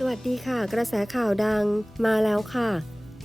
สวัสดีค่ะ กระแสข่าวดังมาแล้วค่ะ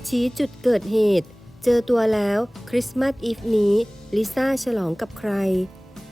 ชี้จุดเกิดเหตุ เจอตัวแล้วคริสต์มาสอีฟนี้ลิซ่าฉลองกับใคร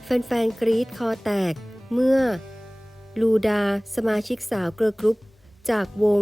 แฟนๆกรี๊ดคอแตก เมื่อ ลูดา สมาชิกสาวเกอร์กรุ๊ป จากวง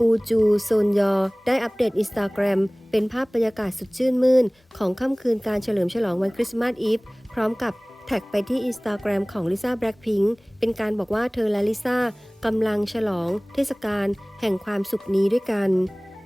อูจูโซนยอ ได้อัปเดตอินสตาแกรมเป็นภาพบรรยากาศสุดชื่นมื่น ของค่ำคืนการเฉลิมฉลองวันคริสต์มาสอีฟพร้อมกับ แท็กไปที่อินสตาแกรมของลิซ่าแบล็คพิงค์เป็นการบอกว่าเธอและลิซ่ากำลังฉลอง เทศกาลแห่งความสุขนี้ด้วยกัน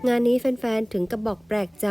งานนี้แฟนๆ ถึงกับบอกแปลกใจ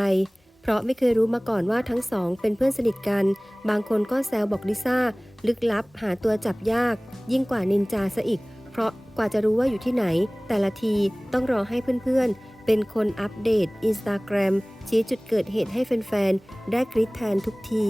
เพราะไม่เคยรู้มาก่อนว่าทั้งสองเป็นเพื่อนสนิทกัน บางคนก็แซวบอกลิซ่า ลึกลับหาตัวจับยาก ยิ่งกว่านินจาซะอีก เพราะกว่าจะรู้ว่าอยู่ที่ไหน แต่ละทีต้องรอให้เพื่อนๆ เป็นคนอัปเดตอินสตาแกรมชี้จุดเกิดเหตุให้แฟนๆ ได้กรี๊ดแทนทุกที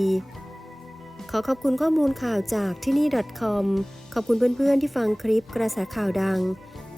ขอขอบคุณข้อมูลข่าวจากที่นี่ .com ขอบคุณเพื่อนๆที่ฟังคลิปกระแสข่าวดัง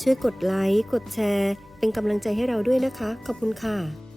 ช่วยกดไลค์ กดแชร์ เป็นกำลังใจให้เราด้วยนะคะ ขอบคุณค่ะ